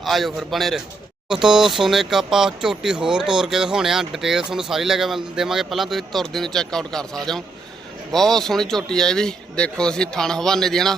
ਆਜੋ ਫਿਰ ਬਣੇ ਰਹੋ। ਦੋਸਤੋ ਸੋਨੇ ਇੱਕ ਆਪਾਂ ਝੋਟੀ ਹੋਰ ਤੋੜ ਕੇ ਦਿਖਾਉਣੇ ਆ ਡਿਟੇਲ ਤੁਹਾਨੂੰ ਸਾਰੀ ਲੈ ਕੇ ਦੇਵਾਂਗੇ। ਪਹਿਲਾਂ ਤੁਸੀਂ ਤੁਰਦੇ ਨੂੰ ਚੈੱਕ ਆਊਟ ਕਰ ਸਕਦੇ ਹੋ। ਬਹੁਤ ਸੋਹਣੀ ਝੋਟੀ ਆ ਇਹ ਵੀ। ਦੇਖੋ ਅਸੀਂ ਥਣ ਹਵਾਨੇ ਦੀ ਹੈ ਨਾ,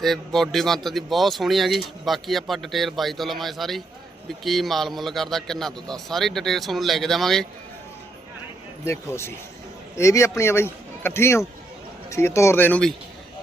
ਤੇ ਬੋਡੀ ਬੰਤ ਦੀ ਬਹੁਤ ਸੋਹਣੀ ਹੈਗੀ। ਬਾਕੀ ਆਪਾਂ ਡਿਟੇਲ ਬਾਈ ਤੋਂ ਲਵਾਂਗੇ ਸਾਰੀ। ਵੀ ਕੀ ਮਾਲ ਮੁੱਲ ਕਰਦਾ, ਕਿੰਨਾ ਦੁੱਧ ਆ, ਸਾਰੀ ਡਿਟੇਲ ਤੁਹਾਨੂੰ ਲੈ ਕੇ ਦੇਵਾਂਗੇ। ਦੇਖੋ ਅਸੀਂ, ਇਹ ਵੀ ਆਪਣੀ ਆ ਬਾਈ ਇਕੱਠੀ ਹੋ। ਠੀਕ ਹੈ ਤੋਰ ਦੇ ਇਹਨੂੰ ਵੀ।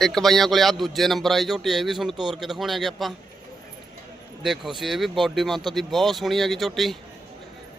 ਇੱਕ ਬਾਈਆਂ ਕੋਲੇ ਆ, ਦੂਜੇ ਨੰਬਰ ਆਈ ਝੋਟੀ, ਇਹ ਵੀ ਤੁਹਾਨੂੰ ਤੋਰ ਕੇ ਦਿਖਾਉਣੇ ਆਗੇ ਆਪਾਂ। ਦੇਖੋ ਸੀ ਇਹ ਵੀ ਬਾਡੀ ਮੰਤ ਦੀ ਬਹੁਤ ਸੋਹਣੀ ਹੈਗੀ ਝੋਟੀ।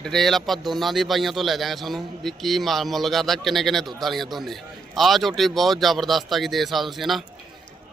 ਡਿਟੇਲ ਆਪਾਂ ਦੋਨਾਂ ਦੀ ਬਾਈਆਂ ਤੋਂ ਲੈ ਦਾਂਗੇ ਤੁਹਾਨੂੰ, ਵੀ ਕੀ ਮਾਲ ਮੁੱਲ ਕਰਦਾ, ਕਿੰਨੇ ਕਿੰਨੇ ਦੁੱਧ ਵਾਲੀਆਂ ਦੋਨੇ। ਆਹ ਝੋਟੀ ਬਹੁਤ ਜ਼ਬਰਦਸਤ ਆ ਹੈਗੀ ਦੇ ਸਕਦੇ ਤੁਸੀਂ, ਹਨਾ।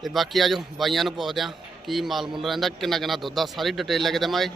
ਤੇ ਬਾਕੀ ਆ ਜੋ, ਬਾਈਆਂ ਨੂੰ ਪੁੱਛਦੇ ਆ ਕੀ ਮਾਲ ਮੁੱਲ ਰਹਿੰਦਾ, ਕਿੰਨਾ ਕਿੰਨਾ ਦੁੱਧ ਆ, ਸਾਰੀ ਡਿਟੇਲ ਲੈ ਕੇ ਦੇਵਾਂਗੇ।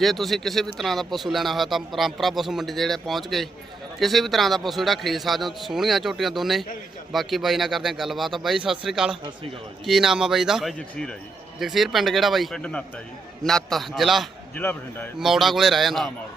ਜੇ ਤੁਸੀਂ ਕਿਸੇ ਵੀ ਤਰ੍ਹਾਂ ਦਾ ਪਸ਼ੂ ਲੈਣਾ ਹੋਇਆ ਤਾਂ ਪਰੰਪਰਾ ਪਸ਼ੂ ਮੰਡੀ ਦੇ ਜਿਹੜੇ ਪਹੁੰਚ ਕੇ ਕਿਸੇ ਵੀ ਤਰ੍ਹਾਂ ਦਾ ਪਸ਼ੂ ਜਿਹੜਾ ਖਰੀਦ ਸਕਦੇ ਹੋ ਸੋਹਣੀਆਂ ਝੋਟੀਆਂ ਦੋਨੇ। ਬਾਕੀ ਬਾਈ ਨਾਲ ਕਰਦੇ ਆ ਗੱਲਬਾਤ। ਬਾਈ ਸਤਿ ਸ੍ਰੀ ਅਕਾਲ। ਸਤਿ ਸ੍ਰੀ ਅਕਾਲ ਜੀ ਕੀ ਨਾਮ ਆ ਬਾਈ ਦਾ? ਬਾਈ ਜਗਸੀਰ ਆ ਜੀ। ਜਗਸੀਰ ਪਿੰਡ ਕਿਹੜਾ ਬਾਈ? ਪਿੰਡ ਨਾਤਾ ਜੀ। ਨੱਤ ਜ਼ਿਲ੍ਹਾ? ਜ਼ਿਲ੍ਹਾ ਬਠਿੰਡਾ ਹੈ ਮੌੜਾ ਕੋਲੇ ਰਹਿ ਜਾਂਦਾ। ਹਾਂ ਮੌੜ।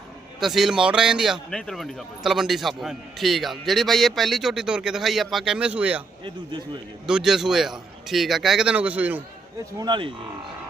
ਤਹਿਸੀਲ ਮੌੜ ਰਹਿ ਜਾਂਦੀ ਆ? ਨਹੀਂ ਤਲਵੰਡੀ ਸਾਹਿਬ ਜੀ। ਤਲਵੰਡੀ ਸਾਬੋ। ਠੀਕ ਆ। ਜਿਹੜੀ ਬਾਈ ਇਹ ਪਹਿਲੀ ਝੋਟੀ ਤੋੜ ਕੇ ਦਿਖਾਈ ਆਪਾਂ ਕਿੰਨੇ ਸੂਏ ਆ? ਇਹ ਦੂਜੇ ਸੂਏ ਜੀ। ਦੂਜੇ ਸੂਏ ਆ। ਠੀਕ ਆ। ਕਹਿ ਕੇ ਦਿਨ ਗਏ ਸੂਈ ਨੂੰ? ਇਹ ਸੂਣ ਵਾਲੀ ਜੀ।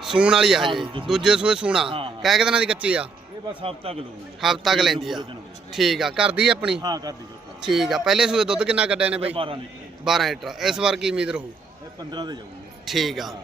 ਸੂਣ ਵਾਲੀ ਆ ਹਜੇ। ਦੂਜੇ ਸੂਏ ਸੂਣਾ। ਹਾਂ। ਕਹਿ ਕੇ ਦਿਨਾਂ ਦੀ ਕੱਚੀ ਆ। ਇਹ ਬਸ ਹਫਤਾ ਕਿਲੋ ਜੀ ਹਫ਼ਤਾ ਕੁ ਲੈਂਦੀ ਆ। ਠੀਕ ਆ। ਕਰਦੀ ਆਪਣੀ? ਹਾਂ ਕਰਦੀ ਜੋ ਠੀਕ ਆ। ਪਹਿਲੇ ਸੂਏ ਦੁੱਧ ਕਿੰਨਾ ਕੱਢਿਆ ਨੇ ਬਾਈ? 12 ਲੀਟਰ। 12 ਲੀਟਰ। ਇਸ ਵਾਰ ਕੀ ਉਮੀਦ ਰਹੂ? ਇਹ 15 ਦੇ ਜਾਊਗੀ। ਠੀਕ ਆ।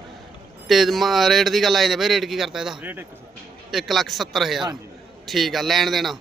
ਤੇ ਮ- ਰੇਟ ਦੀ ਗੱਲ ਆਈ ਨੇ ਬਾਈ ਰੇਟ ਕੀ ਕਰਤਾ ਇਹਦਾ? ਰੇਟ 170 1 ਲੱਖ 70 ਹਜ਼ਾਰ। ਹਾਂਜੀ। ਠੀਕ ਆ। ਲੈਣ ਦੇਣਾ?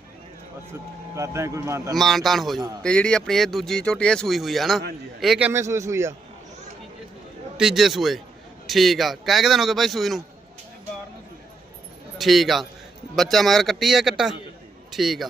ਬਸ ਕਰਦਾ ਕੋਈ ਮਾਨਤਾ ਮਾਨਤਾਨ ਹੋ ਜੂ। ਤੇ ਜਿਹੜੀ ਆਪਣੀ ਇਹ ਦੂਜੀ ਝੋਟੀ ਇਹ ਸੂਈ ਹੋਈ ਆ ਨਾ ਹਾਂਜੀ, ਇਹ ਕਿਵੇਂ ਸੂਈ ਸੂਈ ਆ? ਤੀਜੇ ਸੂਏ। ਠੀਕ ਆ। ਕਹਿ ਕੇ ਦਿਨ ਹੋ ਗਏ ਬਾਈ ਸੂਈ ਨੂੰ? ਠੀਕ ਆ। ਬੱਚਾ ਮਗਰ ਕੱਟੀ ਆ ਕੱਟਾ? ਠੀਕ ਆ।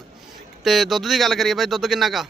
ਤੇ ਦੁੱਧ ਦੀ ਗੱਲ ਕਰੀਏ ਬਾਈ ਦੁੱਧ ਕਿੰਨਾ ਕਾ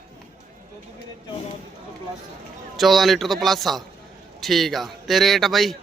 14 ਲੀਟਰ ਤੋਂ ਪਲੱਸ ਆ। ਠੀਕ ਆ। ਤੇ ਰੇਟ ਬਾਈ?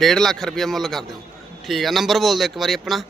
1.5 ਲੱਖ ਰੁਪਏ ਮੁੱਲ ਕਰ ਦਿਓ ਠੀਕ ਆ। ਨੰਬਰ ਬੋਲ ਦਿਓ ਇੱਕ ਵਾਰੀ ਆਪਣਾ।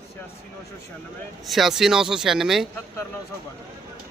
86996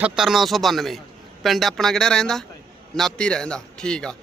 78992 ਪਿੰਡ ਆਪਣਾ ਕਿਹੜਾ ਰਹਿੰਦਾ? ਨਾਤੀ ਰਹਿੰਦਾ। ਠੀਕ ਆ।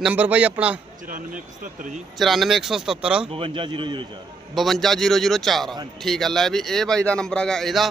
ਨੰਬਰ ਬਾਈ ਆਪਣਾ? 9477 ਜੀ। 94177 52004 52004 ਠੀਕ ਆ ਲੈ ਵੀ ਇਹ ਬਾਈ ਦਾ ਨੰਬਰ ਹੈਗਾ ਇਹਦਾ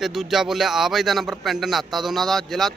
ਤੇ ਦੂਜਾ ਬੋਲਿਆ ਆ ਬਾਈ ਦਾ ਨੰਬਰ ਪਿੰਡ ਨਾਤਾ ਦੋਨਾਂ ਦਾ ਜ਼ਿਲ੍ਹਾ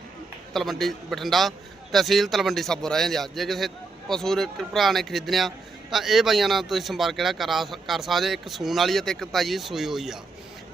ਤਲਵੰਡੀ ਬਠਿੰਡਾ ਤਹਿਸੀਲ ਤਲਵੰਡੀ ਸਾਬੋ ਰਹਿ ਜਾਂਦੇ ਆ। ਜੇ ਕਿਸੇ ਪਸ਼ੂ ਭਰਾ ਨੇ ਖਰੀਦਣਿਆ ਤਾਂ ਇਹ ਬਾਈਆਂ ਨਾਲ ਤੁਸੀਂ ਸੰਪਰਕ ਜਿਹੜਾ ਕਰਾ ਕਰ ਸਕਦੇ। ਇੱਕ ਸੂਣ ਵਾਲੀ ਹੈ ਤੇ ਇੱਕ ਤਾਜੀ ਸੂਈ ਹੋਈ ਆ।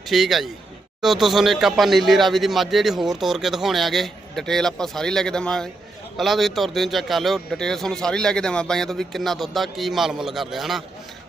ਠੀਕ ਆ ਜੀ। ਤੋਂ ਤੁਹਾਨੂੰ ਇੱਕ ਆਪਾਂ ਨੀਲੀ ਰਾਵੀ ਦੀ ਮੱਝ ਜਿਹੜੀ ਹੋਰ ਤੋਰ ਕੇ ਦਿਖਾਉਣੇ ਆਗੇ। ਡਿਟੇਲ ਆਪਾਂ ਸਾਰੀ ਲੈ ਕੇ ਦੇਵਾਂਗੇ। ਪਹਿਲਾਂ ਤੁਸੀਂ ਤੁਰਦੇ ਨੂੰ ਚੈੱਕ ਕਰ ਲਿਓ ਡਿਟੇਲ ਤੁਹਾਨੂੰ ਸਾਰੀ ਲੈ ਕੇ ਦੇਵਾਂ ਬਾਈਆਂ ਤੋਂ ਵੀ ਕਿੰਨਾ ਦੁੱਧ ਆ ਕੀ ਮਾਲ ਮੁੱਲ ਕਰਦੇ ਆ ਹਨਾ?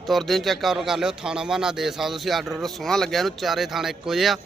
ਤੁਰਦੇ ਨੂੰ ਚੈੱਕ ਕਰ ਕਰ ਲਿਓ ਥਾਣਾ ਵਾਨਾ ਦੇ ਸਕਦੇ ਤੁਸੀਂ ਆਰਡਰ ਸੋਹਣਾ ਲੱਗਿਆ ਇਹਨੂੰ ਚਾਰੇ ਥਾਣੇ ਇੱਕੋ ਜਿਹੇ ਆ।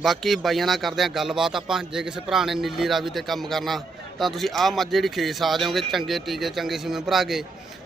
ਬਾਕੀ ਬਾਈਆਂ ਨਾਲ ਕਰਦੇ ਆ ਗੱਲਬਾਤ ਆਪਾਂ ਜੇ ਕਿਸੇ ਭਰਾ ਨੇ ਨੀਲੀ ਰਾਵੀ ਤੇ ਕੰਮ ਕਰਨਾ ਤਾਂ ਤੁਸੀਂ ਆਹ ਮੱਝ ਜਿਹੜੀ ਖਰੀਦ ਸਕਦੇ ਹੋਗੇ ਚੰਗੇ ਟੀਕੇ ਚੰਗੇ ਸਿਵੇਂ ਭਰਾ ਕੇ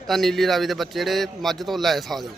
ਤਾਂ ਨੀਲੀ ਰਾਵੀ ਦੇ ਬੱਚੇ ਜਿਹੜੇ ਮੱਝ ਤੋਂ ਲੈ ਸਕਦੇ ਹੋ।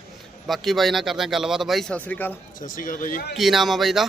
ਬਾਕੀ ਬਾਈ ਨਾਲ ਕਰਦੇ ਆ ਗੱਲਬਾਤ ਬਾਈ ਸਤਿ ਸ੍ਰੀ ਅਕਾਲ। ਸਤਿ ਸ਼੍ਰੀ ਅਕਾਲ ਬਾਈ ਜੀ। ਕੀ ਨਾਮ ਆ ਬਾਈ ਦਾ?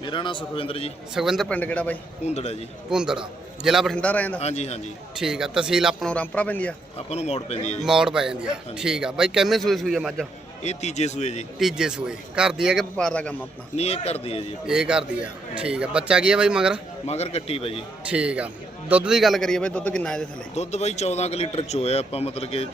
ਮੇਰਾ ਨਾਮ ਸੁਖਵਿੰਦਰ ਜੀ। ਸੁਖਵਿੰਦਰ ਪਿੰਡ ਕਿਹੜਾ ਬਾਈ? ਹੁੰਦੜਾ ਜੀ। ਭੁੰਦੜਾ। ਜ਼ਿਲ੍ਹਾ ਬਠਿੰਡਾ ਰਹਿੰਦਾ? ਹਾਂਜੀ ਹਾਂਜੀ। ਠੀਕ ਆ ਤਹਿਸੀਲ ਆਪਣੋ ਰਾਮਪੁਰਾ ਪੈਂਦੀ ਆ? ਆਪਾਂ ਨੂੰ ਮੋੜ ਪੈਂਦੀ ਹੈ ਜੀ। ਮੌੜ ਪੈ ਜਾਂਦੀ ਆ। ਠੀਕ ਆ ਬਾਈ ਕਿੰਨੇ ਸੂਏ ਆ ਮੱਝ? ਇਹ ਤੀਜੇ ਸੂਏ ਜੀ। ਤੀਜੇ ਸੂਏ। ਘਰ ਦੀ ਹੈ ਕਿ ਵਪਾਰ ਦਾ ਕੰਮ ਆਪਣਾ? ਨਹੀਂ ਇਹ ਕਰਦੀ ਹੈ ਜੀ। ਇਹ ਘਰ ਦੀ ਆ। ਠੀਕ ਆ ਬੱਚਾ ਕੀ ਆ ਬਾਈ ਮਗਰ? ਮਗਰ ਕੱਟੀ ਬਾਈ ਜੀ। ਠੀਕ ਆ। ਦੁੱਧ ਦੀ ਗੱਲ ਕਰੀਏ ਬਾਈ ਦੁੱਧ ਕਿੰਨਾ ਇਹਦੇ ਥੱਲੇ? ਦੁੱਧ ਬਾਈ 14 ਕੁ ਲੀਟਰ ਚੋਇਆ ਆਪਾਂ ਮਤਲਬ ਕਿ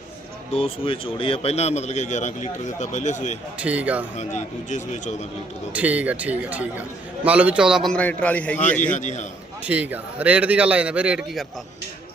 ਦੋ ਸੂਏ ਚੋੜੀ ਆ। ਪਹਿਲਾਂ ਮਤਲਬ ਕਿ 11 ਕੁ ਲੀਟਰ ਦਿੱਤਾ ਪਹਿਲੇ ਸੂਏ। ਠੀਕ ਆ। ਹਾਂਜੀ ਦੂਜੇ ਸੂਏ 14 ਕੁ ਲੀਟਰ ਦੁੱਧ ਠੀਕ ਆ ਠੀਕ ਆ ਠੀਕ ਆ। ਮੰਨ ਲਓ ਵੀ 14 15 ਲੀਟਰ ਵਾਲੀ ਹੈਗੀ ਹਾਂਜੀ ਹੈ ਹਾਂਜੀ ਹਾਂ। ਠੀਕ ਆ। ਰੇਟ ਦੀ ਗੱਲ ਆ ਜਾਂਦੀ ਬਈ ਰੇਟ ਕੀ ਕਰਤਾ?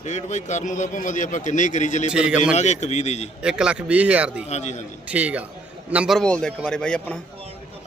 ਰੇਟ ਬਾਈ ਕਰਨ ਨੂੰ ਤਾਂ ਆਪਾਂ ਵਧੀਆ ਆਪਾਂ ਕਿੰਨੇ ਹੀ ਕਰੀ ਚੱਲੇ ਪਰ ਠੀਕ ਆ, ਦੇਵਾਂਗੇ ਇੱਕ 20 ਦੀ ਜੀ। 1 ਲੱਖ 20 ਹਜ਼ਾਰ ਦੀ। ਹਾਂਜੀ ਹਾਂਜੀ। ਠੀਕ ਆ। ਨੰਬਰ ਬੋਲ ਦੇ ਇੱਕ ਵਾਰੀ ਬਾਈ ਆਪਣਾ।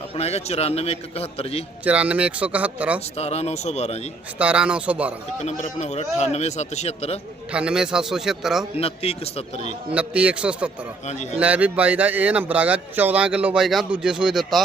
ਆਪਣਾ ਹੈਗਾ 94171 ਜੀ। 94171 17912 ਜੀ। 17912 ਇੱਕ ਨੰਬਰ ਆਪਣਾ ਹੋਰ ਹੈ 98776 98776 29177 ਜੀ। 29177 ਹਾਂਜੀ ਹਾਂ ਲੈ ਵੀ ਬਾਈ ਦਾ ਇਹ ਨੰਬਰ ਹੈਗਾ 14 ਕਿਲੋ ਬਾਈ ਦਾ ਦੂਜੇ ਸੂਏ ਦਿੱਤਾ।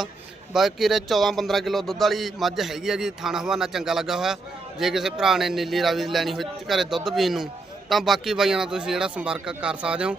ਬਾਕੀ ਰੇ 14 15 ਕਿਲੋ ਦੁੱਧ ਵਾਲੀ ਮੱਝ ਹੈਗੀ ਹੈਗੀ ਥਾਣਾ ਹਵਾਨਾ ਚੰਗਾ ਲੱਗਾ ਹੋਇਆ। ਜੇ ਕਿਸੇ ਭਰਾ ਨੇ ਨੀਲੀ ਰਾਵੀ ਦੀ ਲੈਣੀ ਹੋਈ ਘਰੇ ਦੁੱਧ ਪੀਣ ਨੂੰ, ਤਾਂ ਬਾਕੀ ਬਾਈਆਂ ਨਾਲ ਤੁਸੀਂ ਜਿਹੜਾ ਸੰਪਰਕ ਕਰ ਸਕਦੇ ਹੋ।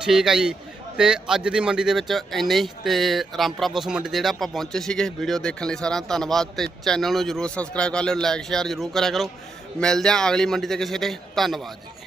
ਠੀਕ ਆ ਜੀ। ਤੇ ਅੱਜ ਦੀ ਮੰਡੀ ਦੇ ਵਿੱਚ ਇੰਨੇ ਹੀ, ਤੇ ਰਾਮਪੁਰਾ ਪਸ਼ੂ ਮੰਡੀ ਤੇ ਜਿਹੜਾ ਆਪਾਂ ਪਹੁੰਚੇ ਸੀਗੇ, ਵੀਡੀਓ ਦੇਖਣ ਲਈ ਸਾਰਿਆਂ ਦਾ ਧੰਨਵਾਦ। ਤੇ ਚੈਨਲ ਨੂੰ ਜਰੂਰ ਸਬਸਕ੍ਰਾਈਬ ਕਰ ਲਿਓ ਲਾਈਕ ਸ਼ੇਅਰ ਜਰੂਰ ਕਰਿਆ ਕਰੋ। ਮਿਲਦੇ ਹਾਂ ਅਗਲੀ ਮੰਡੀ ਤੇ ਕਿਸੇ ਤੇ। ਧੰਨਵਾਦ ਜੀ।